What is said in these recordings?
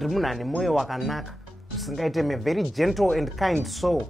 ndiri munhu ane mwoyo wakanaka usingaite me very gentle and kind soul.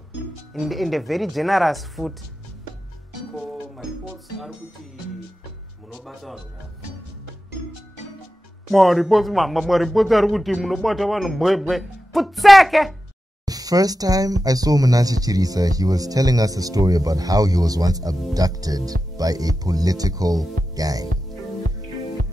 And, and a very generous foot. Ko maripots ari kuti munobata vanhu ravo mama maripoti ari kuti munobata vanhu mbwebwe putseke! The first time I saw Munashe Chirisa, he was telling us a story about how he was once abducted by a political gang.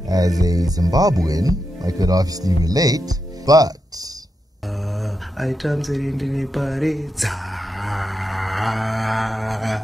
As a Zimbabwean, I could obviously relate, but uh, aitamzerendine paredza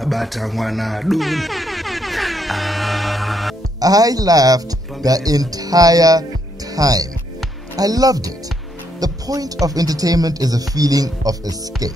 bata mwana duni uh, I laughed the entire time. I loved it. The point of entertainment is a feeling of escape.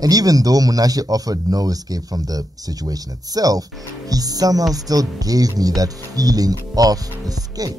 And even though Munashe offered no escape from the situation itself, he somehow still gave me that feeling of escape.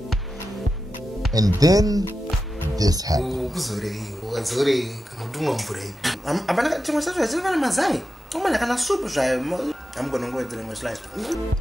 And then this happened. kuzorei wadzorei kanotumwa mvurei hapana chimwe chacho hachina kana mazai omanya kana supu zvayo i'm gonna go with the language life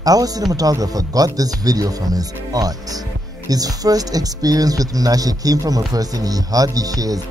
Our cinematographer got this video from his aunt. His first experience with Munashe came from a person he hardly shares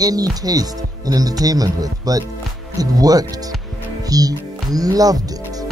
any taste in entertainment with, but it worked. He loved it.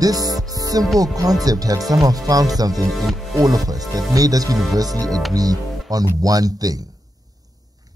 This simple concept had somehow found something in all of us that made us universally agree on one thing.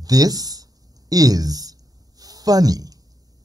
This is funny.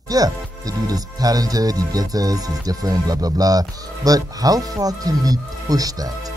Yeah, the dude is talented, he gets us, he's different, blah blah blah. But how far can we push that?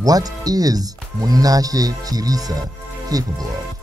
What is Munashe Chirisa capable of?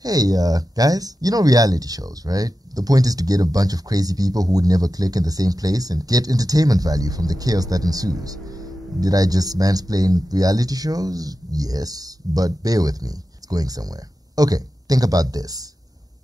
Hey, uh, guys, you know reality shows, right? The point is to get a bunch of crazy people who would never click in the same place and get entertainment value from the chaos that ensues. Did I just mansplain reality shows? Yes, but bear with me. It's going somewhere. Okay, think about this.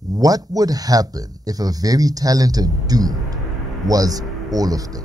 What would happen if a very talented dude was all of them?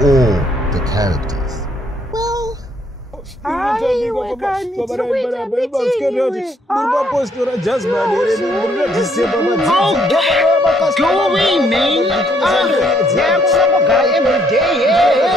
All the characters. iwe kani muri papositora jazmani here muri radisepa madziaogara everyday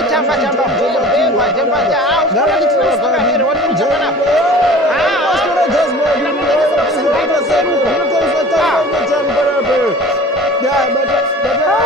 tamba tamba kutoerwa tamba taauaaitinozvaaaaapositora jazmani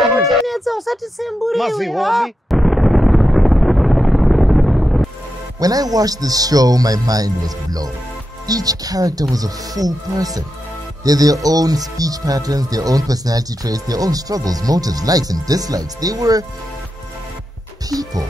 unotinetsa usati semburiwe When I watched this show, my mind was blown. Each character was a full person. They're their own speech patterns, their own personality traits, their own struggles, motives, likes, and dislikes. They were people.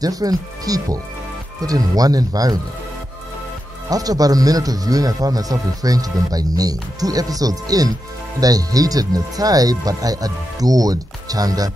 Different people put in one environment. After about a minute of viewing, I found myself referring to them by name. Two episodes in, and I hated Natai, but I adored Changa.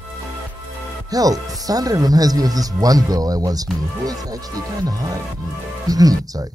Hell, Sandra reminds me of this one girl I once knew who was actually kind of hot. Sorry.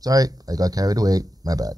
Sorry, I got carried away. My bad.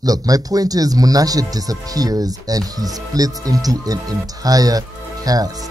Look, my point is Munashe disappears and he splits into an entire cast.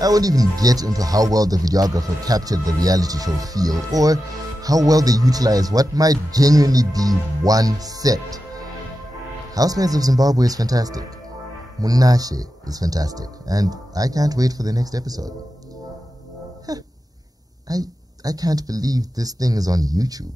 I won't even get into how well the videographer captured the reality show feel or how well they utilize what might genuinely be one set. Housemaids of Zimbabwe is fantastic. Munashe is fantastic, and I can't wait for the next episode. Huh. I I can't believe this thing is on YouTube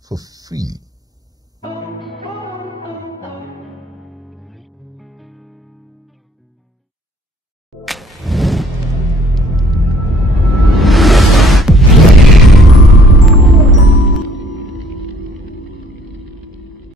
for free.